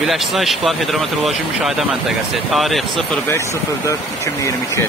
Güləşsay İşıqlar Hidrometeoroloji Müşahidə Məntəqəsi. Tarix 05.04.2022.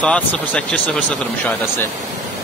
Saat 08.00 müşahidəsi.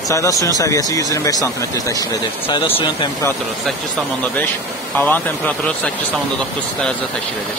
Çayda suyun səviyyəsi 125 sm təşkil edir. Çayda suyun temperaturu 8.5, havanın temperaturu 8.9 dərəcə təşkil edir.